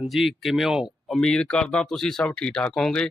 ਹਾਂਜੀ, ਕਿਵੇਂ ਹੋ? ਉਮੀਦ ਕਰਦਾ ਤੁਸੀਂ ਸਭ ਠੀਕ ਠਾਕ ਹੋਵੋਗੇ।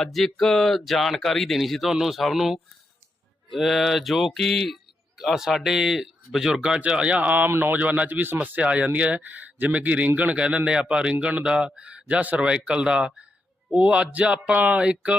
ਅੱਜ ਇੱਕ ਜਾਣਕਾਰੀ ਦੇਣੀ ਸੀ ਤੁਹਾਨੂੰ ਸਭ ਨੂੰ ਜੋ ਕਿ ਸਾਡੇ ਬਜ਼ੁਰਗਾਂ 'ਚ ਜਾਂ ਆਮ ਨੌਜਵਾਨਾਂ 'ਚ ਵੀ ਸਮੱਸਿਆ ਆ ਜਾਂਦੀ ਹੈ। ਜਿਵੇਂ ਕਿ ਰਿੰਗਣ ਕਹਿ ਦਿੰਦੇ ਆਪਾਂ, ਰਿੰਗਣ ਦਾ ਜਾਂ ਸਰਵਾਈਕਲ ਦਾ। ਉਹ ਅੱਜ ਆਪਾਂ ਇੱਕ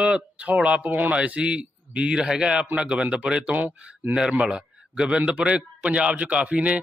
ਥੌਲਾ ਪਵਾਉਣ ਆਏ ਸੀ। ਵੀਰ ਹੈਗਾ ਆਪਣਾ ਗੋਬਿੰਦਪੁਰੇ ਤੋਂ, ਨਿਰਮਲ। ਗੋਬਿੰਦਪੁਰੇ ਪੰਜਾਬ 'ਚ ਕਾਫੀ ਨੇ।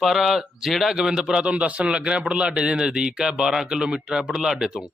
ਪਰ ਜਿਹੜਾ ਗੋਬਿੰਦਪੁਰਾ ਤੁਹਾਨੂੰ ਦੱਸਣ ਲੱਗ ਰਿਹਾ ਬੜਲਾਡੇ ਦੇ ਨਜ਼ਦੀਕ ਹੈ 12 ਕਿਲੋਮੀਟਰ ਹੈ ਬੜਲਾਡੇ ਤੋਂ।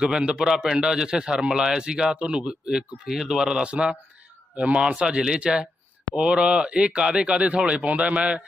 ਗੋਬਿੰਦਪੁਰਾ ਪਿੰਡ ਆ, ਜਿੱਥੇ ਸਰ ਮਲਾਇਆ ਸੀਗਾ, ਤੁਹਾਨੂੰ ਇੱਕ ਫੇਰ ਦੁਬਾਰਾ ਦੱਸਣਾ ਮਾਨਸਾ ਜ਼ਿਲ੍ਹੇ 'ਚ ਹੈ। ਔਰ ਇਹ ਕਾਦੇ ਕਾਦੇ ਥੌਲੇ ਪਾਉਂਦਾ ਮੈਂ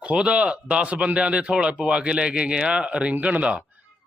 ਖੁਦ 10 ਬੰਦਿਆਂ ਦੇ ਥੌਲੇ ਪਵਾ ਕੇ ਲੈ ਕੇ ਗਿਆ ਰਿੰਗਣ ਦਾ।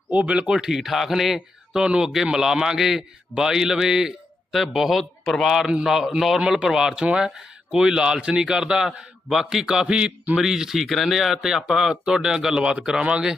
ਉਹ ਬਿਲਕੁਲ ਠੀਕ ਠਾਕ ਨੇ, ਤੁਹਾਨੂੰ ਅੱਗੇ ਮਿਲਾਵਾਂਗੇ। ਬਾਈ ਲਵੇ ਤੇ ਬਹੁਤ ਪਰਿਵਾਰ ਨਾਰਮਲ ਪਰਿਵਾਰ ਚੋਂ ਹੈ। ਕੋਈ ਲਾਲਚ ਨਹੀਂ ਕਰਦਾ। ਬਾਕੀ ਕਾਫੀ ਮਰੀਜ਼ ਠੀਕ ਰਹਿੰਦੇ ਆ ਤੇ ਆਪਾਂ ਤੁਹਾਡੇ ਨਾਲ ਗੱਲਬਾਤ ਕਰਾਵਾਂਗੇ।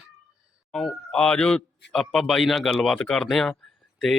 ਆਓ, ਆ ਜਾਓ, ਆਪਾਂ ਬਾਈ ਨਾਲ ਗੱਲਬਾਤ ਕਰਦੇ ਆ ਤੇ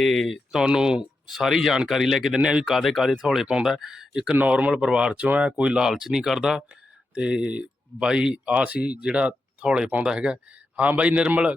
ਤੁਹਾਨੂੰ ਸਾਰੀ ਜਾਣਕਾਰੀ ਲੈ ਕੇ ਦਿੰਨੇ ਆ ਵੀ ਕਾਦੇ ਕਾਦੇ ਥੌਲੇ ਪਾਉਂਦਾ। ਇੱਕ ਨਾਰਮਲ ਪਰਿਵਾਰ ਚੋਂ ਹੈ, ਕੋਈ ਲਾਲਚ ਨਹੀਂ ਕਰਦਾ। ਤੇ ਬਾਈ, ਆ ਸੀ ਜਿਹੜਾ ਥੌਲੇ ਪਾਉਂਦਾ ਹੈਗਾ। ਹਾਂ ਬਾਈ, ਨਿਰਮਲ,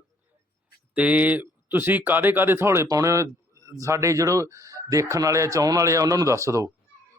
ਤੇ ਤੁਸੀਂ ਕਾਦੇ ਕਾਦੇ ਥੌਲੇ ਪਾਉਣੇ ਹੋ? ਸਾਡੇ ਜਿਹੜੇ ਦੇਖਣ ਵਾਲੇ ਆ, ਚਾਹਣ ਵਾਲੇ ਆ, ਉਹਨਾਂ ਨੂੰ ਦੱਸ ਦਿਓ।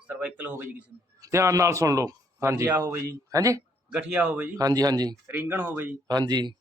ਸਰਵਾਈਕਲ ਹੋਵੇ ਜੀ ਕਿਸੇ ਨੂੰ। ਧਿਆਨ ਨਾਲ ਸੁਣ ਲਓ। ਹਾਂਜੀ। ਗਠੀਆ ਹੋਵੇ ਜੀ। ਹਾਂਜੀ। ਗਠੀਆ ਹੋਵੇ ਜੀ। ਹਾਂਜੀ ਹਾਂਜੀ। ਰਿੰਗਣ ਹੋਵੇ ਜੀ। ਹਾਂਜੀ।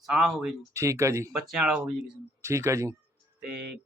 ਸਾਹ ਹੋਵੇ ਜੀ। ਠੀਕ ਹੈ ਜੀ। ਬੱਚਿਆਂ ਵਾਲਾ ਹੋਵੇ ਜੀ ਕਿਸੇ ਨੂੰ। ਠੀਕ ਹੈ ਜੀ। ਤੇ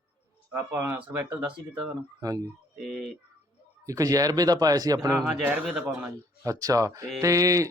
ਆਪਾਂ ਸਰਵਾਈਕਲ ਦੱਸ ਹੀ ਦਿੱਤਾ ਤੁਹਾਨੂੰ। ਹਾਂਜੀ। ਤੇ ਇੱਕ ਜ਼ਹਿਰਬੇ ਦਾ ਪਾਇਆ ਸੀ ਹਾਂ ਹਾਂ ਆਪਣੇ ਜ਼ਹਿਰ ਵੀ ਦਾ ਪਾਉਣਾ ਜੀ। ਅੱਛਾ। ਤੇ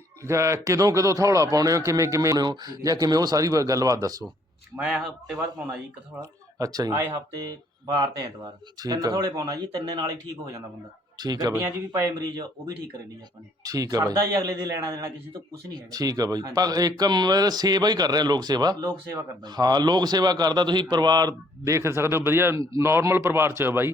ਕਦੋਂ ਕਦੋਂ ਥੌਲਾ ਪਾਉਣੇ ਹੋ? ਕਿਵੇਂ ਕਿਵੇਂ ਹੋ? ਹੈ ਜਾਂ ਕਿਵੇਂ ਉਹ ਸਾਰੀ ਗੱਲਬਾਤ ਦੱਸੋ। ਮੈਂ ਹਫ਼ਤੇ ਬਾਅਦ ਪਾਉਣਾ ਜੀ ਇੱਕ ਥੋੜਾ ਅੱਛਾ ਜੀ। ਆਏ ਹਫ਼ਤੇ ਬਾਰ ਤੇ ਐਤਵਾਰ। ਤਿੰਨ ਹੈ। ਥੋੜੇ ਪਾਉਣਾ ਜੀ ਤਿੰਨੇ ਨਾਲ ਹੀ ਠੀਕ ਹੋ ਜਾਂਦਾ ਬੰਦਾ। ਠੀਕ ਹੈ ਬਾਈ। ਗੱਡੀਆਂ 'ਚ ਵੀ ਪਏ ਮਰੀਜ਼ ਉਹ ਵੀ ਠੀਕ ਕਰਨੇ ਆਪਾਂ ਨੇ। ਠੀਕ ਹੈ ਬਾਈ। ਸਰਦਾ ਜੀ ਅਗਲੇ ਦੇ ਲੈਣਾ ਦੇਣਾ ਕਿਸੇ ਤੋਂ ਕੁਝ ਨਹੀਂ ਹੈਗਾ। ਠੀਕ ਹੈ ਬਾਈ। ਪਰ ਇੱਕ ਮਤਲਬ ਸੇਵਾ ਹੀ ਕਰ ਰਹੇ ਆ ਲੋਕ ਸੇਵਾ। ਲੋਕ ਸੇਵਾ ਕਰਦਾ ਜੀ। ਹਾਂ ਲੋਕ ਸੇਵਾ ਕਰਦਾ ਤੁਸੀਂ ਪਰਿਵਾਰ ਦੇਖ ਸਕਦੇ ਹੋ ਵਧੀਆ ਨਾਰਮਲ ਪਰਿਵਾਰ ਚ ਹੈ ਬਾਈ।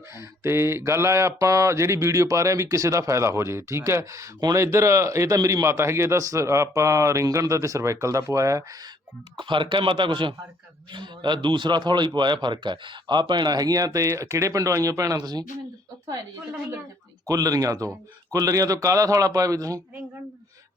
ਤੇ ਗੱਲ ਆ ਆਪਾਂ ਜਿਹੜੀ ਵੀਡੀਓ ਪਾ ਰਹੇ ਆ ਵੀ ਕਿਸੇ ਦਾ ਫਾਇਦਾ ਹੋ ਜੇ ਠੀਕ ਹੈ? ਹੁਣ ਇੱਧਰ ਇਹ ਤਾਂ ਮੇਰੀ ਮਾਤਾ ਹੈਗੀ ਇਹਦਾ ਸ- ਆਪਾਂ ਰਿੰਗਣ ਦਾ ਤੇ ਸਰਵਾਈਕਲ ਦਾ ਪਵਾਇਆ। ਹੈ। ਫ਼ਰਕ ਹੈ ਮਾਤਾ ਕੁਛ? ਇਹ ਦੂਸਰਾ ਥੋੜਾ ਹੀ ਪਵਾਇਆ ਫ਼ਰਕ ਹੈ। ਆ ਭੈਣਾਂ ਹੈਗੀਆਂ ਤੇ ਕਿਹੜੇ ਪਿੰਡੋਂ ਆਈਆਂ ਭੈਣਾਂ ਤੁਸੀਂ? ਉੱਥੋਂ ਜੀ। ਕੁੱਲਰੀਆਂ ਤੋਂ। ਕੁੱਲਰੀਆਂ ਤੋਂ ਕਾਹਦਾ ਥੋੜਾ ਪਾਇਆ ਵੀ ਤੁਸੀਂ? ਰਿੰਗਣ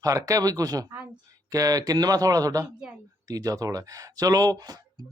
ਫ਼ਰਕ ਹੈ ਵੀ ਕੁਛ? ਹਾਂਜੀ। ਕਿ ਕਿੰਨਵਾਂ ਥੋੜਾ ਤੁਹਾਡਾ? ਤੀਜਾ ਜੀ। ਤੀਜਾ ਥੋੜਾ ਹੈ। ਚਲੋ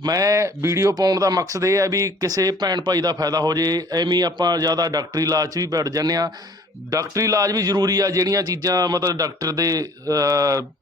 ਮੈਂ ਵੀਡੀਓ ਪਾਉਣ ਦਾ ਮਕਸਦ ਇਹ ਹੈ ਵੀ ਕਿਸੇ ਭੈਣ ਭਾਈ ਦਾ ਫਾਇਦਾ ਹੋ ਜੇ ਐਵੇਂ ਹੀ ਆਪਾਂ ਜ਼ਿਆਦਾ ਡਾਕਟਰੀ ਇਲਾਜ 'ਚ ਵੀ ਬੈਠ ਜਾਂਦੇ ਆ ਡਾਕਟਰੀ ਇਲਾਜ ਵੀ ਜ਼ਰੂਰੀ ਆ ਜਿਹੜੀਆਂ ਚੀਜ਼ਾਂ ਮਤਲਬ ਡਾਕਟਰ ਦੇ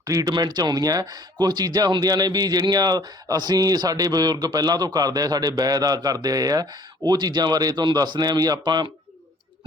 ਟ੍ਰੀਟਮੈਂਟ 'ਚ ਆਉਂਦੀਆਂ ਕੁਝ ਚੀਜ਼ਾਂ ਹੁੰਦੀਆਂ ਨੇ ਵੀ ਜਿਹੜੀਆਂ ਅਸੀਂ ਸਾਡੇ ਬਜ਼ੁਰਗ ਪਹਿਲਾਂ ਤੋਂ ਕਰਦੇ ਆ ਸਾਡੇ ਵੈਦ ਆ ਕਰਦੇ ਆਏ ਆ। ਉਹ ਚੀਜ਼ਾਂ ਬਾਰੇ ਤੁਹਾਨੂੰ ਦੱਸਦੇ ਆ ਵੀ ਆਪਾਂ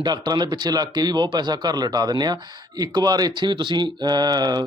ਡਾਕਟਰਾਂ ਦੇ ਪਿੱਛੇ ਲੱਗ ਕੇ ਵੀ ਬਹੁਤ ਪੈਸਾ ਘਰ ਲਟਾ ਦਿੰਨੇ ਆ। ਇੱਕ ਵਾਰ ਇੱਥੇ ਵੀ ਤੁਸੀਂ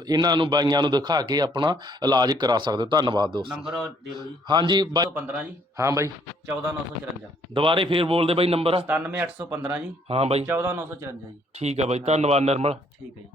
ਇਹਨਾਂ ਨੂੰ ਬਾਈਆਂ ਨੂੰ ਦਿਖਾ ਕੇ ਆਪਣਾ ਇਲਾਜ ਕਰਾ ਸਕਦੇ ਹੋ। ਧੰਨਵਾਦ ਦੋਸਤੋ। ਨੰਬਰ ਦੇ ਦਿਓ ਜੀ। ਹਾਂਜੀ ਬਾਈ। 115 ਜੀ। ਹਾਂ ਬਾਈ। 14954 ਦੁਬਾਰੇ ਫੇਰ ਬੋਲਦੇ ਬਾਈ ਨੰਬਰ। 97815 ਜੀ। ਹਾਂ ਬਾਈ। 14954 ਜੀ। ਠੀਕ ਆ ਬਾਈ ਧੰਨਵਾਦ ਨਿਰਮਲ। ਠੀਕ ਹੈ ਜੀ।